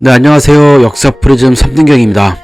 네, 안녕하세요. 역사 프리즘 삼등경입니다.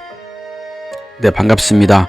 네, 반갑습니다.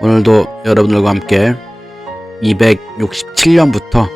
오늘도 여러분들과 함께 267년부터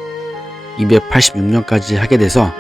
286년까지 하게 돼서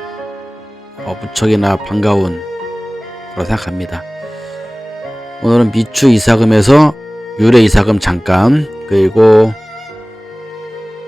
어, 무척이나 반가운 거라 생각합니다. 오늘은 미추 이사금에서 유래 이사금 잠깐 그리고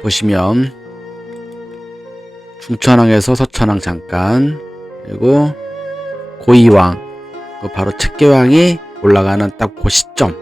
보시면 중천왕에서 서천왕 잠깐 그리고 고이왕 그 바로 책계왕이 올라가는 딱 그 시점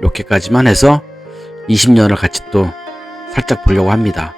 이렇게까지만 해서 20년을 같이 또 살짝 보려고 합니다.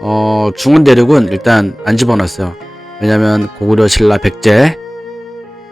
어, 중원 대륙은 일단 안 집어넣었어요. 왜냐면 고구려 신라 백제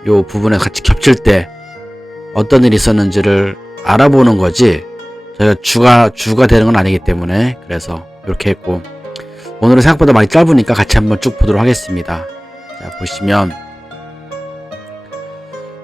요 부분에 같이 겹칠 때 어떤 일이 있었는지를 알아보는 거지 저희가 주가 주가 되는 건 아니기 때문에 그래서 이렇게 했고 오늘은 생각보다 많이 짧으니까 같이 한번 쭉 보도록 하겠습니다. 자, 보시면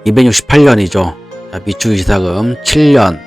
268년이죠. 자, 미추기사금 7년.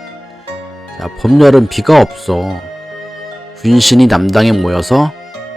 자, 봄, 여름 비가 없어. 군신이 남당에 모여서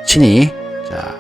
친히 자,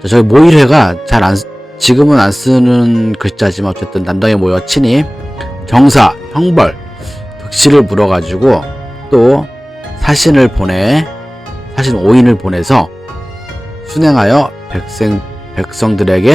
자 저희 모일회가 잘 안 지금은 안 쓰는 글자지만 어쨌든 남당에 모여 친히 정사, 형벌, 득실을 물어가지고 또 사신을 보내 사신 오인을 보내서 순행하여 백성 백성들에게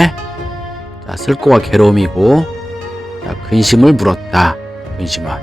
자, 슬고와 괴로움이고 자, 근심을 물었다. 근심한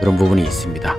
그런 부분이 있습니다.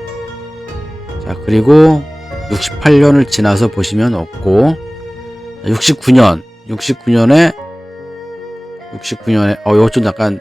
자 그리고 68년을 지나서 보시면 없고 69년 69년에 69년에 어 이거 좀 약간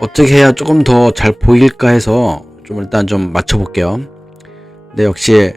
어떻게 해야 조금 더 잘 보일까 해서 좀 일단 좀 맞춰볼게요. 근데 역시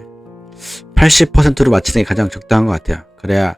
80%로 맞히는 게 가장 적당한 것 같아요. 그래야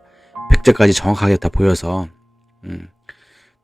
백제까지 정확하게 다 보여서 음.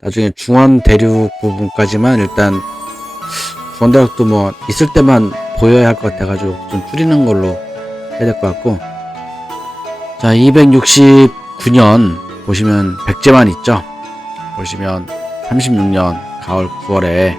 나중에 중원 대륙 부분까지만 일단 중원 대륙도 뭐 있을 때만 보여야 할 것 같아가지고 좀 줄이는 걸로 해야 될 것 같고. 자 269년 보시면 백제만 있죠? 보시면 36년 가을 9월에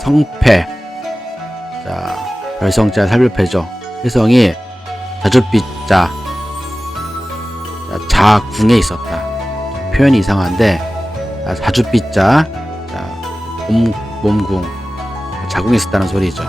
성패. 자 별성자 살별패죠. 혜성이 자주빛자 자, 자궁에 있었다. 표현이 이상한데 자, 자주빛자 몸궁 자궁에 있었다는 소리죠.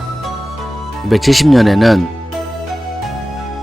270년에는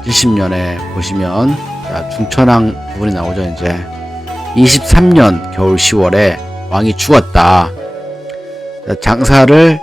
70년에 보시면 자, 중천왕 부분이 나오죠 이제 23년 겨울 10월에 왕이 죽었다. 자, 장사를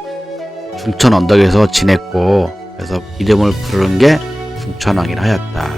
중천 언덕에서 지냈고 그래서 이름을 부르는 게 중천왕이라 하였다. 자,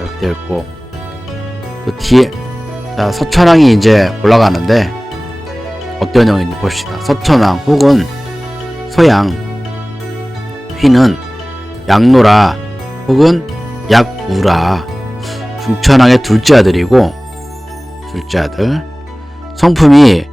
이렇게 되어 있고 또 뒤에 자, 서천왕이 이제 올라가는데 어떤 형인지 봅시다. 서천왕 혹은 서양 휘는 양노라 혹은 약우라 중천왕의 둘째 아들이고 둘째 아들 성품이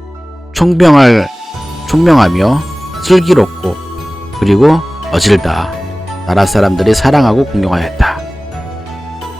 총병할 총명하며 슬기롭고 그리고 어질다 나라 사람들이 사랑하고 공경하였다.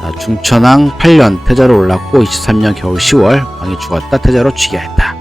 자, 중천왕 8년 태자로 올랐고 23년 겨울 10월 왕이 죽었다 태자로 취계했다.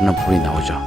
이런 부분이 나오죠.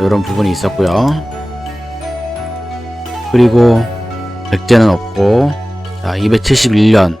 이런 부분이 있었고요. 그리고 백제는 없고 자 271년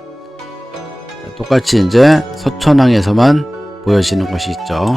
똑같이 이제 서천왕에서만 보여지는 것이 있죠.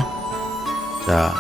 자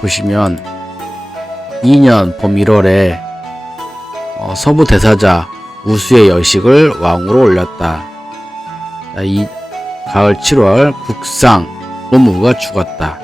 보시면 2년 봄 1월에 어, 서부 대사자 우수의 여식을 왕으로 올렸다. 자, 이 가을 7월 국상 노무가 죽었다.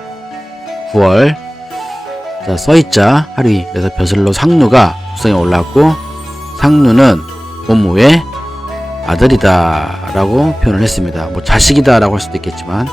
9월 자 써있자 하리 그래서 벼슬로 상누가 국상에 올랐고 상누는 노무의 아들이다 라고 표현을 했습니다. 뭐 자식이다 라고 할 수도 있겠지만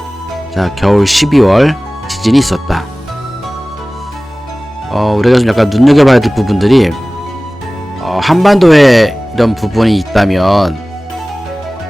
자 겨울 12월 지진이 있었다. 어, 우리가 좀 약간 눈여겨봐야 될 부분들이 어, 한반도에 이런 부분이 있다면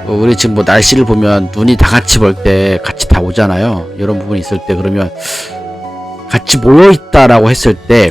어, 우리 지금 뭐 날씨를 보면 눈이 다 같이 볼때 같이 다 오잖아요. 이런 부분이 있을 때 그러면 같이 모여 있다라고 했을 때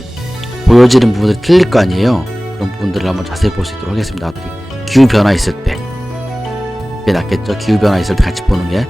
보여지는 부분들이 틀릴 거 아니에요. 그런 부분들을 한번 자세히 볼 수 있도록 하겠습니다. 기후 변화 있을 때 그게 낫겠죠. 기후 변화 있을 때 같이 보는 게.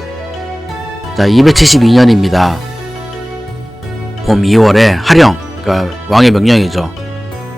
자, 272년입니다. 봄 2월에 하령, 그러니까 왕의 명령이죠.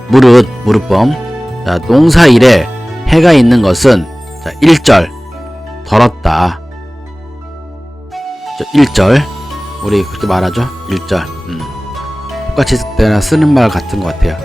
무릇, 무릇범. 자, 농사일에 해가 있는 것은 자, 1절. 덜었다. 1절. 우리 그렇게 말하죠? 1절. 음. 똑같이 쓸 때나 쓰는 말 같은 것 같아요.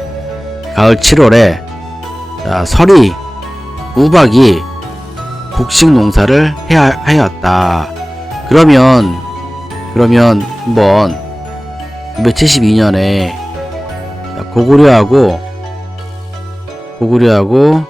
가을 7월에 자, 설이 우박이 곡식 농사를 해야, 하였다. 그러면 그러면 한번 272년에 고구려하고 고구려하고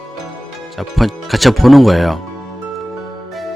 자, 보- 같이 보는 거예요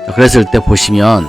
자, 그랬을 때 보시면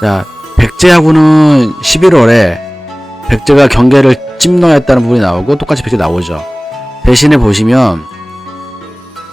자, 백제하고는 11월에 백제가 경계를 찜넣었다는 부분이 나오고 똑같이 백제 나오죠. 대신에 보시면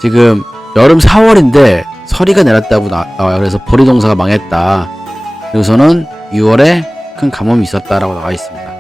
지금 여름 4월인데 서리가 내렸다고 나, 와요 그래서 보리동사가 망했다. 그래서는 6월에 큰 가뭄이 있었다라고 나와 있습니다.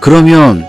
그러면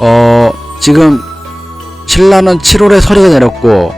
어 지금 신라는 7월에 서리가 내렸고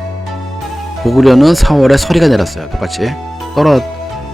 고구려는 4월에 서리가 내렸어요. 똑같이 떨어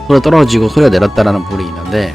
소리가 떨어지고 소리가 내렸다라는 부분이 있는데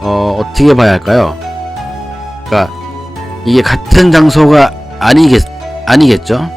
어, 어떻게 봐야 할까요? 그러니까 이게 같은 장소가 아니겠 아니겠죠?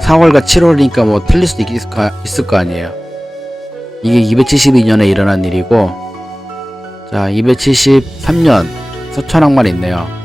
4월과 7월이니까 뭐 틀릴 수도 있, 거, 있을 거 아니에요. 이게 272년에 일어난 일이고 자 273년 서천왕만 있네요.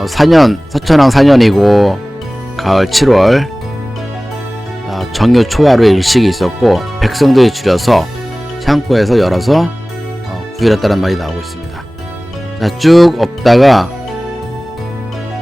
어, 4년 서천왕 4년이고 가을 7월 아, 정유 초하루 일식이 있었고 백성들이 줄여서 창고에서 열어서 어, 구일했다는 말이 나오고 있습니다. 자, 쭉 없다가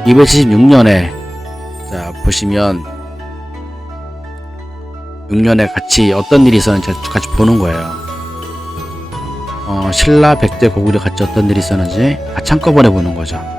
276년에 자 보시면 6년에 같이 어떤 일이 있었는지 같이 보는 거예요. 어, 신라, 백제, 고구려 같이 어떤 일이 있었는지 같이 한꺼번에 보는 거죠.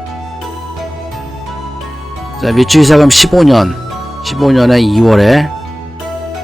자, 미추이사금 15년, 15년에 2월에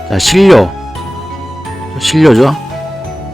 자, 신료. 신료죠?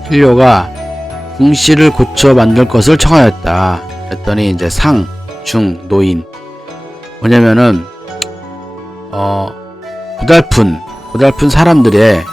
신료가 궁씨를 고쳐 만들 것을 청하였다. 그랬더니 이제 상, 중, 노인. 뭐냐면은, 어, 고달픈, 고달픈 사람들의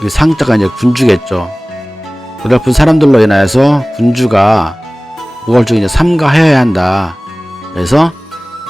그 상자가 이제 군주겠죠. 고달픈 사람들로 인하여서 군주가 우월적 이제 삼가해야 한다. 그래서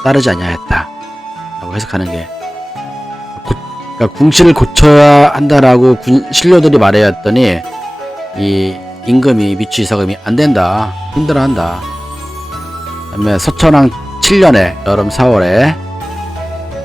따르지 아니하였다. 라고 해석하는 게 그러니까 궁씨를 고쳐야 한다라고 군, 신료들이 말해야 했더니 이 임금이 미추이사금이 안 된다 힘들어한다. 그다음에 서천왕 7년에 여름 4월에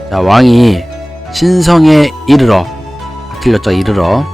자, 왕이 신성에 이르러 아, 틀렸죠 이르러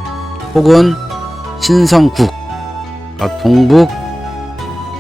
혹은 신성국 그러니까 동북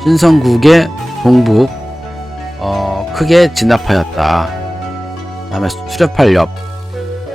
신성국의 동북 어, 크게 진압하였다. 다음에 수렵할 옆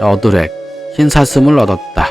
어두렉 흰 사슴을 얻었다.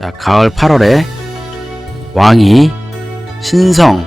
자, 가을 8월에 왕이 신성으로부터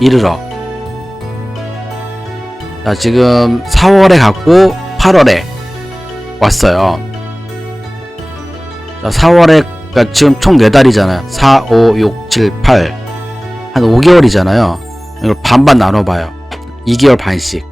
이르러 자, 지금 4월에 갔고 8월에 왔어요. 자, 4월에 그러니까 지금 총 4달이잖아요. 4, 5, 6, 7, 8. 한 5개월이잖아요. 이걸 반반 나눠봐요. 2개월 반씩.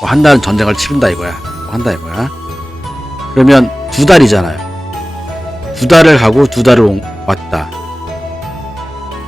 뭐 한 달은 전쟁을 치른다 이거야. 뭐 한다 이거야. 그러면 두 달이잖아요. 두 달을 가고 두 달을 온- 왔다.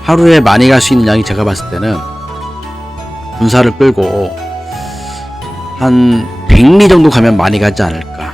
하루에 많이 갈 수 있는 양이 제가 봤을 때는 군사를 끌고 한 100리 정도 가면 많이 가지 않을까.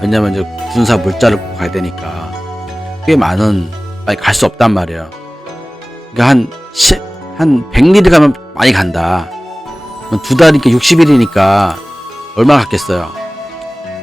왜냐면 이제 군사 물자를 가야 되니까 꽤 많은 아니 갈 수 없단 말이에요. 그러니까 한, 시, 한 100리를 가면 많이 간다. 두 달이니까 60일이니까 얼마 갔겠어요.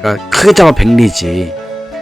그러니까 크게 잡아 100리지.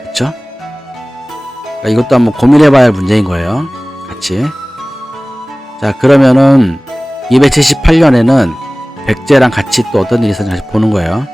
그쵸? 그러니까 이것도 한번 고민해 봐야 할 문제인 거예요. 같이. 자, 그러면은 278년에는 백제랑 같이 또 어떤 일이 있었는지 같이 보는 거예요.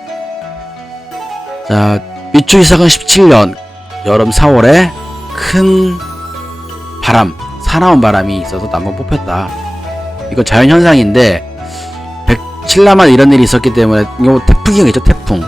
자, 미추이사건 17년 여름 4월에 큰 바람, 사나운 바람이 있어서 난방 뽑혔다. 이거 자연 현상인데 백 신라만 이런 일이 있었기 때문에 이거 태풍이 있죠 태풍.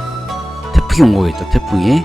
태풍이 온 거겠죠 태풍이.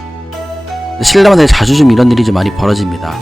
신라만 되게 자주 좀 이런 일이 좀 많이 벌어집니다.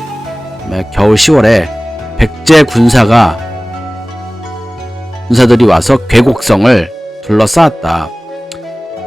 그다음에 겨울 10월에 백제 군사가 군사들이 와서 괴곡성을 둘러싸았다.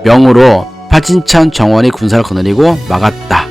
명으로 파진찬 정원이 군사를 거느리고 막았다.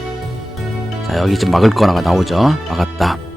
자 여기 좀 막을 거나가 나오죠. 막았다.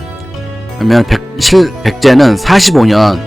그러면 백, 실, 백제는 45년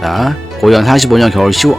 자 고연 45년 겨울 10월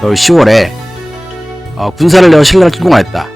겨울 10월에 어, 군사를 내어 신라를 침공하였다.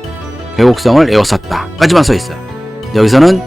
개곡성을 에워쌌다. 까지만 써 있어요. 여기서는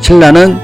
신라는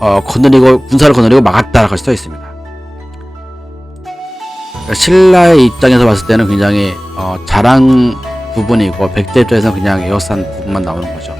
어, 거느리고 군사를 거느리고 막았다라고 써 있습니다. 그러니까 신라의 입장에서 봤을 때는 굉장히 어, 자랑 부분이고 백제 입장에서는 그냥 에워싼 부분만 나오는 거죠.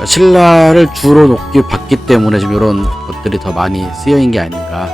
그러니까 신라를 주로 높게 봤기 때문에 지금 이런 것들이 더 많이 쓰여인 게 아닌가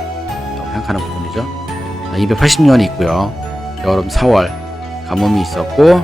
생각하는 부분이죠. 280년이 있고요. 여름 4월 가뭄이 있었고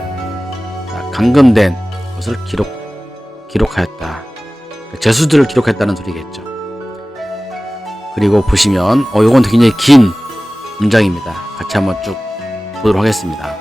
자, 감금된 것을 기록 기록하였다. 제수들을 기록했다는 소리겠죠. 그리고 보시면 어 이건 굉장히 긴 문장입니다. 같이 한번 쭉 보도록 하겠습니다.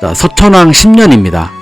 자, 서천왕 10년입니다.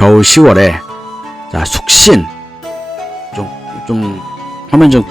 겨울 10월에 자, 숙신 좀, 좀 화면 좀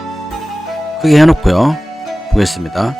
크게 해놓고요. 보겠습니다.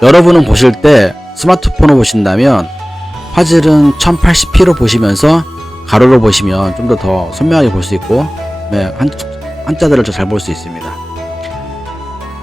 여러분은 보실 때 스마트폰으로 보신다면 화질은 1080p로 보시면서 가로로 보시면 좀 더 더 선명하게 볼 수 있고 네, 한, 한자들을 잘볼 수 있습니다.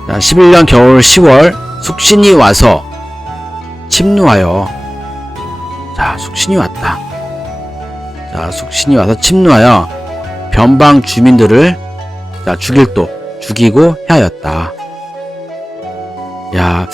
자, 11년 겨울 10월 숙신이 와서 침누하여 자 숙신이 왔다. 자 숙신이 와서 침누하여 변방 주민들을 자 죽일도 죽이고 해하였다. 야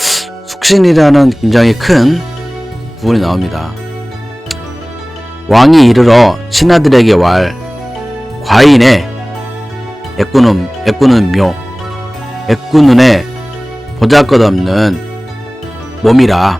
숙신이라는 굉장히 큰 부분이 나옵니다. 왕이 이르러 신하들에게 왈 과인의 애꾸는 애꾸는 묘 애꾸눈에 보잘것없는 몸이라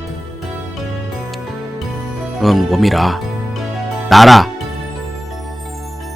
그런 몸이라 나라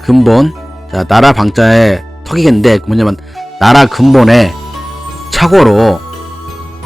근본. 자 나라 방자에 턱이겠는데 그 뭐냐면 나라 근본에 착오로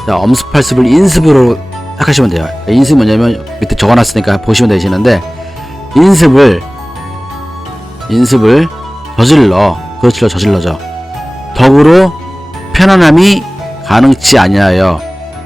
자 엄습할습을 인습으로 생각하시면 돼요. 인습 뭐냐면 밑에 적어놨으니까 보시면 되시는데 인습을 인습을 저질러 그렇죠 저질러죠 덕으로 편안함이 가능치 아니하여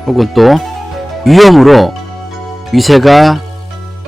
혹은 또 위험으로 위세가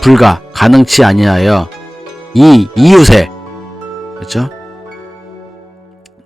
불가 가능치 아니하여 이 이웃에 그렇죠?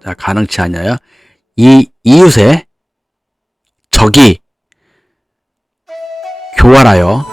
자 가능치 아니하여 이 이웃에 적이 교활하여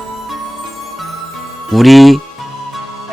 우리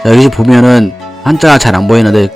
자, 여기 보면은 한자가 잘 안 보이는데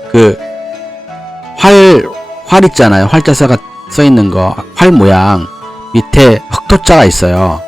그활활 있잖아요. 활자사가 써 있는 거 활 모양 밑에 흑토자가 있어요.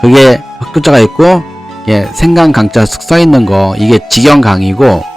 그게 흑토자가 있고 예, 생강 강자 써 있는 거 이게 직영강이고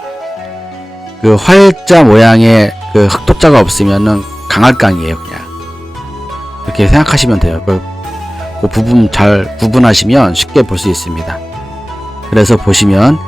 그 활자 모양의 그 흑토자가 없으면은 강할강이에요 그냥. 이렇게 생각하시면 돼요. 그, 그 부분 잘 구분하시면 쉽게 볼 수 있습니다. 그래서 보시면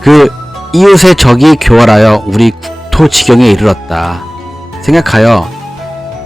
그 이웃의 적이 교활하여 우리 국토 지경에 이르렀다 생각하여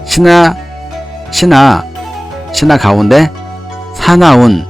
신하 신하 신하 가운데 사나운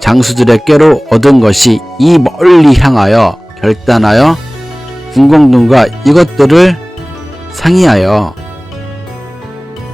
장수들의 꾀로 얻은 것이 이 멀리 향하여 결단하여 궁공등과 이것들을 상의하여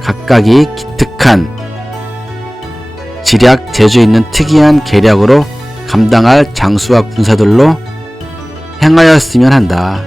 각각이 기특한 지략 재주 있는 특이한 계략으로 감당할 장수와 군사들로 행하였으면 한다.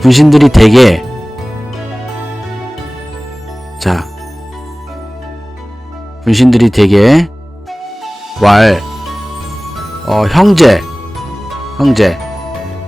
군신들이 대개 자 군신들이 대개 왈 어, 형제 형제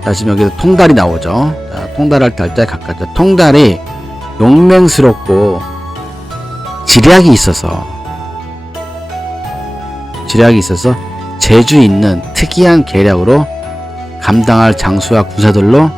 자 지금 여기서 통달이 나오죠 자, 통달할 달자에 가깝죠 통달이 용맹스럽고 지략이 있어서 지략이 있어서 재주 있는 특이한 계략으로 감당할 장수와 군사들로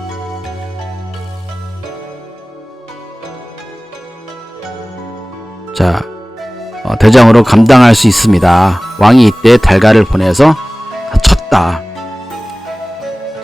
자 어, 대장으로 감당할 수 있습니다. 왕이 이때 달가를 보내서 쳤다.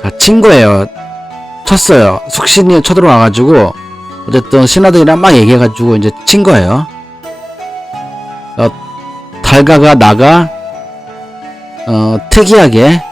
자, 친 거예요. 쳤어요. 숙신이 쳐들어와가지고 어쨌든 신하들이랑 막 얘기해가지고 이제 친 거예요. 어, 달가가 나가 어, 특이하게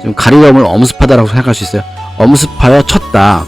좀 가리움을 엄습하다라고 생각할 수 있어요. 엄습하여 쳤다.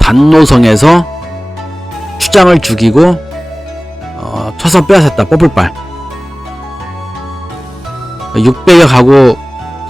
단노성에서 추장을 죽이고 어, 쳐서 빼앗았다. 뽀불빨. 600여 가구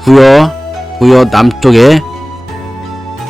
부여 부여 남쪽에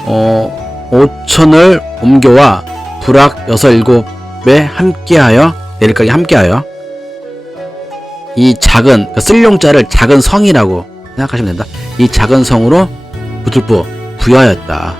어 5천을 옮겨와 불악 6, 7에 함께하여 내릴까지 함께하여 이 작은 그 쓸룡자를 작은 성이라고 생각하시면 된다. 이 작은 성으로 부들부 부여하였다.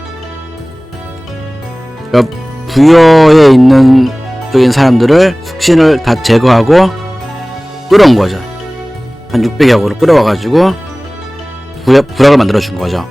그러니까 부여에 있는 쪽인 사람들을 숙신을 다 제거하고 끌어온 거죠. 한 600여 호를 끌어와가지고 부락을 만들어 준 거죠.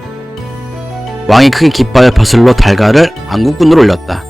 왕이 크게 기뻐하여 벼슬로 달가를 안국군으로 올렸다.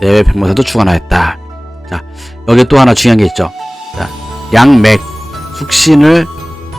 내외 백모사도 주관하였다. 자, 여기 또 하나 중요한 게 있죠. 자, 양맥, 숙신을,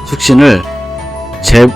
숙신을, 제,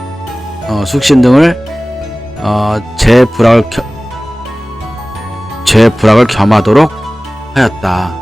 어, 숙신 등을, 어, 제 불악을 겨, 제 불악을 겸하도록 하였다.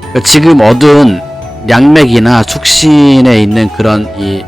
그러니까 지금 얻은 양맥이나 숙신에 있는 그런 이,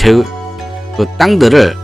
제, 그 땅들을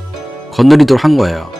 거느리도록 한 거예요.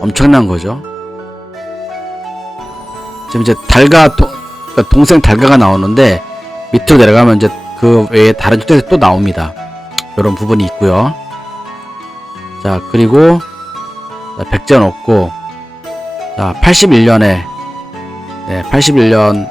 엄청난 거죠. 지금 이제 달가 동, 그러니까 동생 달가가 나오는데 밑으로 내려가면 이제 그 외에 다른 주택이 또 나옵니다. 이런 부분이 있고요. 자 그리고 자, 백전 없고 자 81년에 네 81년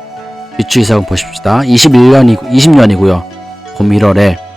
미추 이삭은 보십시다. 21년이 20년이고요. 봄 1월에 자,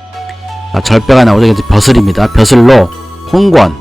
절배가 나오죠. 이제 벼슬입니다. 벼슬로 홍권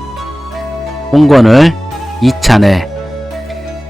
홍권을 이찬에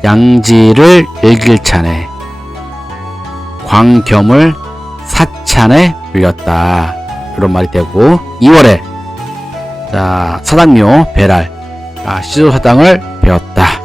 양지를 일길찬에 광겸을 사찬에 올렸다 이런 말이 되고 2월에 자 사당묘 배랄 아, 시조 사당을 배웠다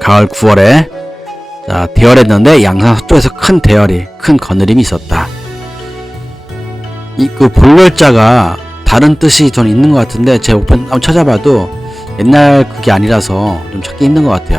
가을 9월에 자 대열했는데 양산 서쪽에서 큰 대열이 큰 거느림이 있었다 이 그 볼열자가 다른 뜻이 전 있는 것 같은데 제 오픈 한번 찾아봐도 옛날 그게 아니라서 좀 찾기 힘든 것 같아요.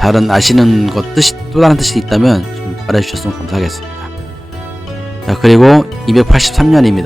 다른 아시는 것 뜻이 또 다른 뜻이 있다면 좀 말해주셨으면 감사하겠습니다. 자 그리고 283년입니다.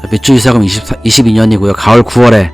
자, 미추 이삭은 24, 22년이고요. 가을 9월에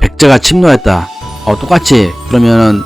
백제가 침노했다. 어 똑같이 그러면은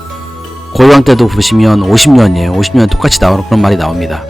고유왕 때도 보시면 50년이에요. 50년 똑같이 나오는 그런 말이 나옵니다.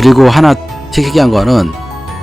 그리고 하나 특이한 거는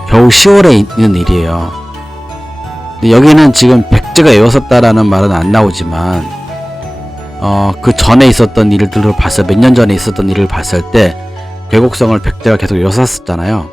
겨우 10월에 있는 일이에요. 여기는 지금 백제가 에워섰다라는 말은 안 나오지만 어, 그 전에 있었던 일들을 봤을 몇 년 전에 있었던 일을 봤을 때 괴곡성을 백제가 계속 에워쌌었잖아요.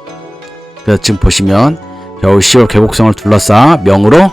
그래서 지금 보시면 겨우 10월 괴곡성을 둘러싸 명으로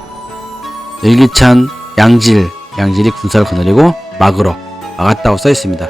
일기찬 양질 양질이 군사를 거느리고 막으로 막았다고 써 있습니다.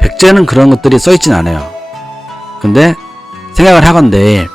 백제는 그런 것들이 써 있진 않아요. 근데 생각을 하건대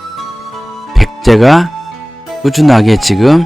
백제가 꾸준하게 지금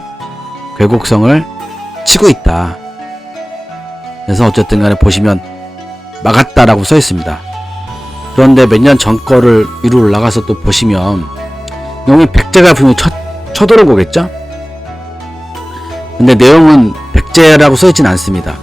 괴곡성을 치고 있다. 그래서 어쨌든 간에 보시면 막았다라고 써 있습니다. 그런데 몇 년 전 거를 위로 올라가서 또 보시면 여기 백제가 분명히 쳐, 쳐들어온 거겠죠? 근데 내용은 백제라고 써 있진 않습니다.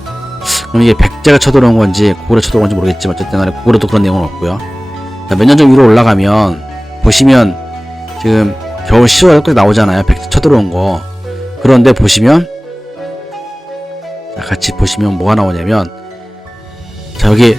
그럼 이게 백제가 쳐들어온 건지 고구려 쳐들어온 건지 모르겠지만 어쨌든 간에 고구려도 그런 내용은 없고요. 몇 년 전 위로 올라가면 보시면 지금 겨울 10월까지 나오잖아요. 백제 쳐들어온 거. 그런데 보시면 자, 같이 보시면 뭐가 나오냐면 자 여기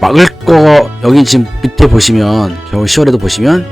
막을 거 여기 지금 밑에 보시면 겨울 10월에도 보시면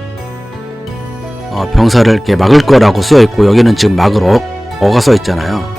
어, 병사를 이렇게 막을 거라고 쓰여 있고 여기는 지금 막으러 어가 써 있잖아요.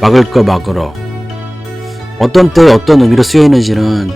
막을 거 막으러 어떤 때 어떤 의미로 쓰여 있는지는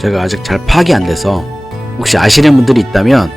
제가 아직 잘 파악이 안 돼서 혹시 아시는 분들이 있다면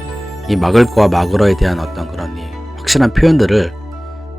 이 막을 거와 막으러에 대한 어떤 그런 이 확실한 표현들을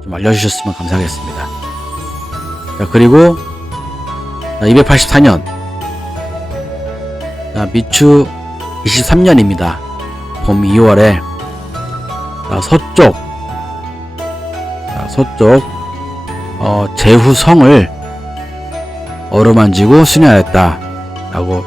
좀 알려주셨으면 감사하겠습니다. 자, 그리고 284년 자, 미추 23년입니다. 봄 2월에 자, 서쪽 자, 서쪽 어, 제후성을 어루만지고 순회하였다 라고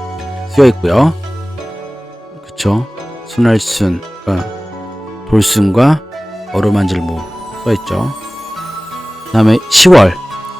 쓰여 있고요. 그쵸? 순할순, 그러니까 돌순과 어루만질모 써 있죠. 그 다음에 10월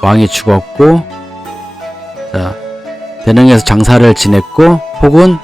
왕이 죽었고, 자 대능에서 장사를 지냈고 혹은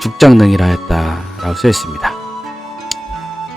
죽장능이라 했다 라고 써 있습니다.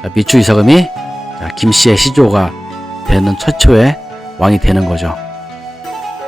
자, 미추 이서금이 자, 김씨의 시조가 되는 최초의 왕이 되는 거죠.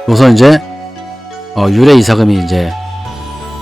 우선 이제 어, 유래 이사금이 이제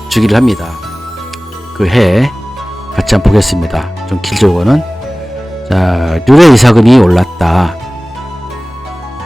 주기를 합니다. 그 해에 같이 한번 보겠습니다. 좀 길죠, 이거는. 자, 유래 이사금이 올랐다.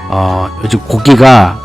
어, 요즘 고기가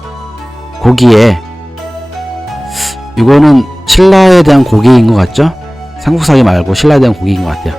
고기에 이거는 신라에 대한 고기인 것 같죠? 삼국사기 말고 신라에 대한 고기인 것 같아요.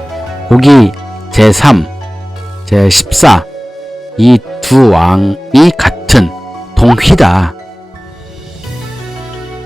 고기 제3, 제14 이 두 왕이 같은 동휘다.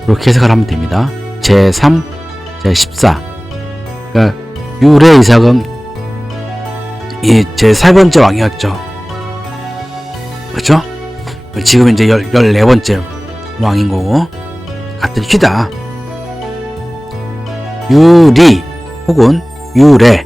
이렇게 해석을 하면 됩니다. 제3, 제14 그러니까 유래 이삭은 이 제4 번째 왕이었죠. 그렇죠? 지금 이제 열, 14번째 왕인 거고 같은 휘다. 유리 혹은 유래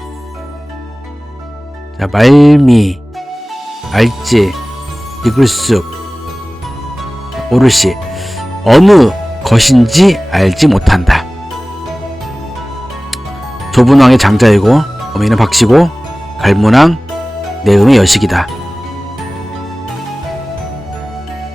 자, 말미 알지 이글쑥 오르시 어느 것인지 알지 못한다. 좁은 왕의 장자이고 어미는 박씨고 갈문왕 내음의 여식이다.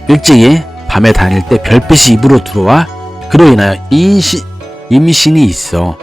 일찍이 밤에 다닐 때 별빛이 입으로 들어와 그로 인하여 인시, 임신이 있어.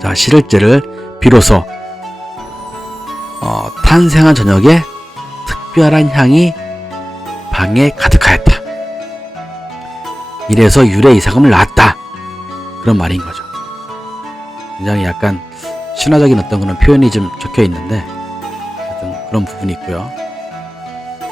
자, 실을제를 비로소 어, 탄생한 저녁에 특별한 향이 방에 가득하였다. 이래서 유래 이삭음을 낳았다. 그런 말인 거죠. 굉장히 약간 신화적인 어떤 그런 표현이 좀 적혀 있는데 하여튼 그런 부분이 있고요.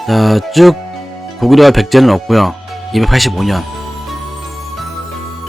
자, 쭉 고구려와 백제는 없고요. 285년.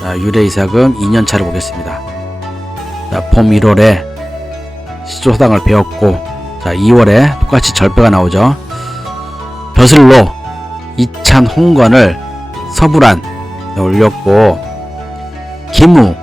자, 유래 이삭음 2년 차를 보겠습니다. 자, 봄 1월에 시조사당을 배웠고, 자, 2월에 똑같이 절배가 나오죠. 벼슬로 이찬 홍건을 서부란에 올렸고, 기무,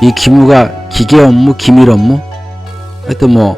이 기무가 기계 업무, 기밀 업무, 하여튼 뭐,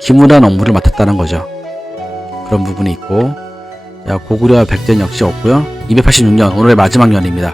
기무란 업무를 맡았다는 거죠. 그런 부분이 있고, 자, 고구려와 백제는 역시 없고요. 286년, 오늘의 마지막 년입니다.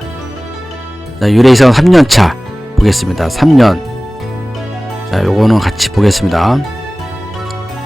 자, 유래이상 3년 차 보겠습니다. 3년. 자, 요거는 같이 보겠습니다.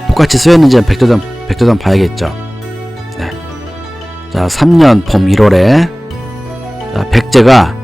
똑같이 쓰였는지 백조단, 백조단 봐야겠죠. 네. 자, 3년 봄 1월에 자, 백제가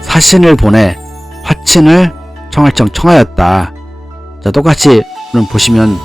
사신을 보내 화친을 청할청 청하였다. 자, 똑같이 보시면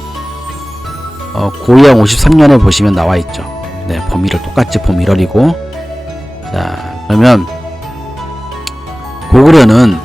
어, 고이양 53년에 보시면 나와 있죠. 네, 봄 1월 똑같이 봄 1월이고 자, 그러면 고구려는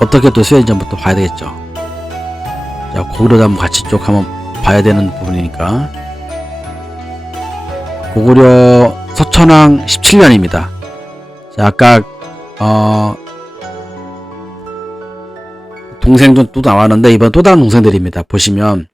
어떻게 또또 봐야 되겠죠. 자, 고구려도 한번 같이 쭉 한번 봐야 되는 부분이니까. 고구려 서천왕 17년입니다. 자, 아까, 어, 동생도 또 나왔는데, 이번 또 다른 동생들입니다. 보시면,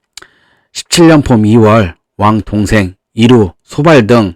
17년 봄 2월, 왕 동생, 이루, 소발 등,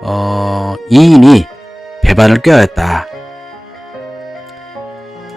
어, 2인이 배반을 꾀하였다.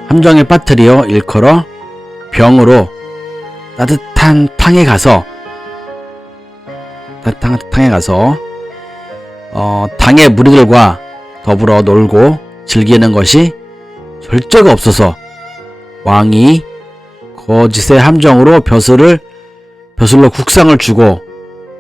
함정에 빠뜨려 일컬어 병으로 따뜻한 탕에 가서 따뜻한 탕에 가서 어, 당의 무리들과 더불어 놀고 즐기는 것이 절제가 없어서 왕이 거짓의 함정으로 벼슬을 벼슬로 국상을 주고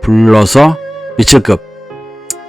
불러서 미칠급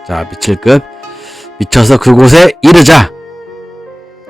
자 미칠급 미쳐서 그곳에 이르자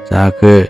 자 그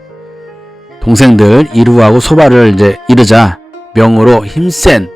동생들 이루하고 소바를 이제 이르자 명으로 힘센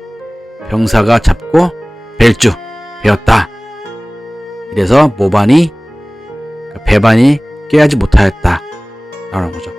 병사가 잡고 벨주 베었다. 이래서 모반이 배반이 깨하지 못하였다. 라는 거죠.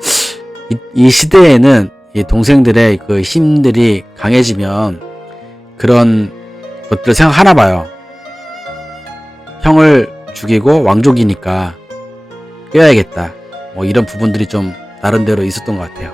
이, 이 시대에는 이 동생들의 그 힘들이 강해지면 그런 것들을 생각하나 봐요. 형을 죽이고 왕족이니까 깨야겠다. 뭐 이런 부분들이 좀 나름대로 있었던 것 같아요.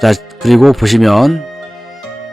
자, 그리고 보시면,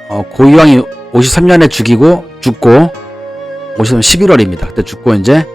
어, 고이왕이 53년에 죽이고, 죽고, 53년 11월입니다. 그때 죽고, 이제,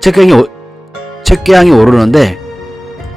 책계왕이, 오- 책계왕이 오르는데,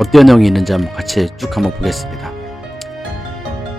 어떤 내용이 있는지 한번 같이 쭉 한번 보겠습니다.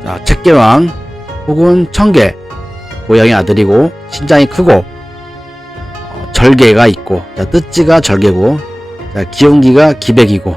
자, 책계왕, 혹은 청계, 고양이 아들이고, 신장이 크고, 어, 절개가 있고, 자, 뜻지가 절개고, 자, 기운기가 기백이고,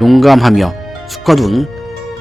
용감하며 숙화둔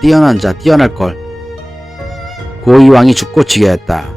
뛰어난 자 뛰어날 걸 고이 왕이 죽고 지게했다.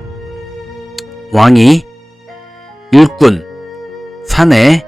왕이 일꾼 사내를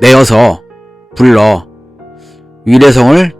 내어서 불러 위례성을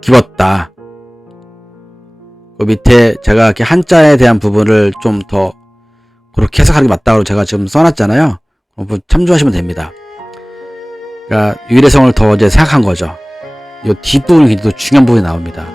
기웠다. 그 밑에 제가 이렇게 한자에 대한 부분을 좀 더 그렇게 해석하는 게 맞다고 제가 지금 써놨잖아요. 참조하시면 됩니다. 그러니까 유일해성을 더 이제 생각한 거죠. 이 뒷부분이 또 중요한 부분이 나옵니다.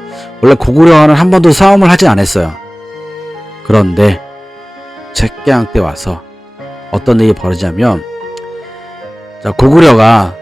원래 고구려와는 한 번도 싸움을 하진 않았어요. 그런데 책계왕 때 와서 어떤 일이 벌어지냐면 자, 고구려가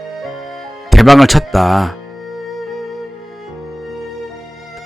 대방을 쳤다.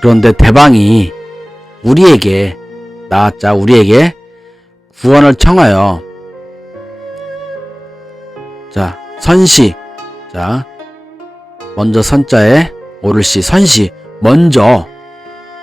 그런데 대방이 우리에게 나왔자 우리에게 구원을 청하여. 자 선시. 자 먼저 선자에 오를시. 선시 먼저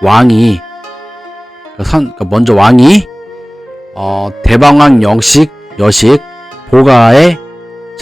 왕이. 그선 그러니까 먼저 왕이 어 대방왕 영식 여식 보가에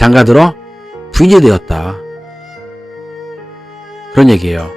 장가들어 부인이 되었다 그런 얘기예요.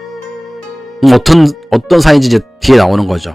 음, 어떤 어떤 사이인지 이제 뒤에 나오는 거죠.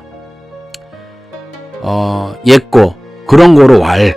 어 옛고 그런 거로 왈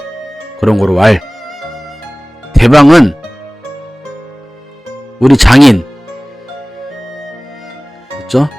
그런 거로 왈 대방은 우리 장인 있죠?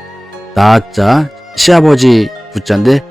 나자 시아버지 부자인데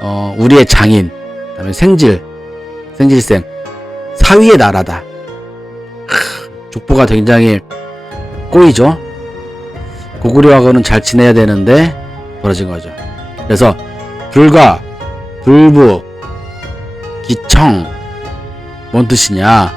어 우리의 장인 그다음에 생질 생질생 사위의 나라다. 크, 족보가 굉장히 꼬이죠. 고구려하고는 잘 지내야 되는데 벌어진 거죠. 그래서 불가, 불부, 기청 뭔 뜻이냐?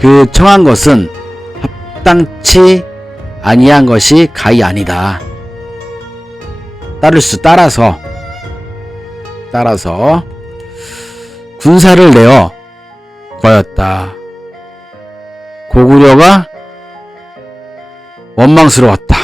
그 청한 것은 합당치 아니한 것이 가히 아니다. 따를 수 따라서 따라서 군사를 내어 거였다. 고구려가 원망스러웠다.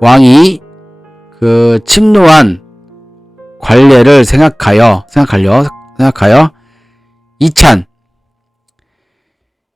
왕이 그 침노한 관례를 생각하여 생각하려 생각하여 이찬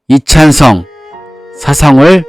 이찬성 사상을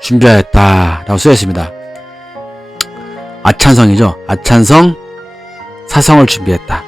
준비하였다라고 쓰여 있습니다. 아찬성이죠. 아찬성 사성을 준비했다.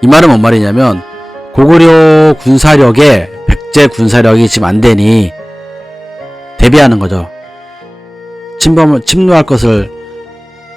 이 말은 뭔 말이냐면 고구려 군사력에 백제 군사력이 지금 안 되니 대비하는 거죠. 침범 침노할 것을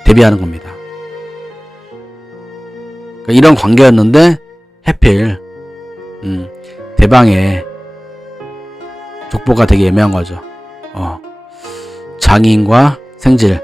대비하는 겁니다. 그러니까 이런 관계였는데 해필 음, 대방에 족보가 되게 애매한 거죠. 어, 장인과 생질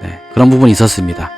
네, 그런 부분이 있었습니다.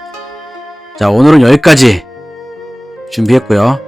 자 오늘은 여기까지 준비했고요.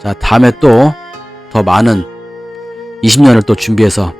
자 다음에 또 더 많은 20년을 또 준비해서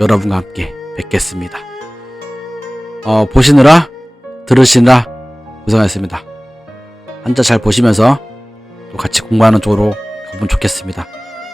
여러분과 함께 뵙겠습니다. 어, 보시느라 들으시느라 고생하셨습니다. 한자 잘 보시면서 또 같이 공부하는 쪽으로 가보면 좋겠습니다.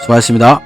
수고하셨습니다.